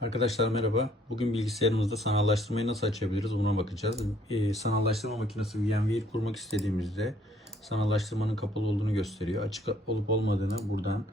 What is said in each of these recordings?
Arkadaşlar merhaba. Bugün bilgisayarımızda sanallaştırmayı nasıl açabiliriz buna bakacağız. Ee, sanallaştırma makinesi VMware kurmak istediğimizde sanallaştırmanın kapalı olduğunu gösteriyor. Açık olup olmadığını buradan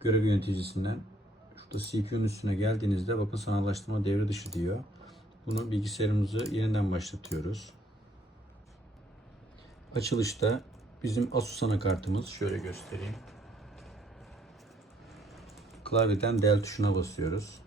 görev yöneticisinden şurada CPU'nun üstüne geldiğinizde bakın sanallaştırma devre dışı diyor. Bunu bilgisayarımızı yeniden başlatıyoruz. Açılışta bizim Asus anakartımız şöyle göstereyim. Klavyeden del tuşuna basıyoruz.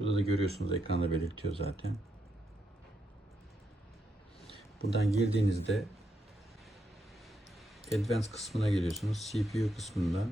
Şurada da görüyorsunuz ekranda belirtiyor zaten. Buradan girdiğinizde Advanced kısmına geliyorsunuz. CPU kısmından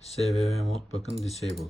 SVM mod bakın disable.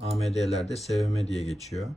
AMD'lerde SVM diye geçiyor.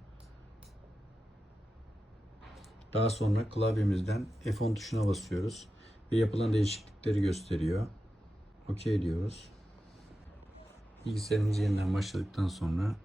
Daha sonra klavyemizden F10 tuşuna basıyoruz ve yapılan değişiklikleri gösteriyor. OK diyoruz. Bilgisayarımız yeniden başladıktan sonra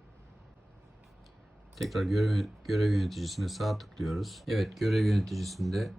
Tekrar görev, görev yöneticisine sağ tıklıyoruz. Evet görev yöneticisinde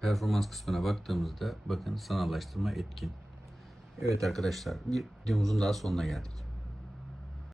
performans kısmına baktığımızda bakın sanallaştırma etkin. Evet arkadaşlar bir videomuzun daha sonuna geldik.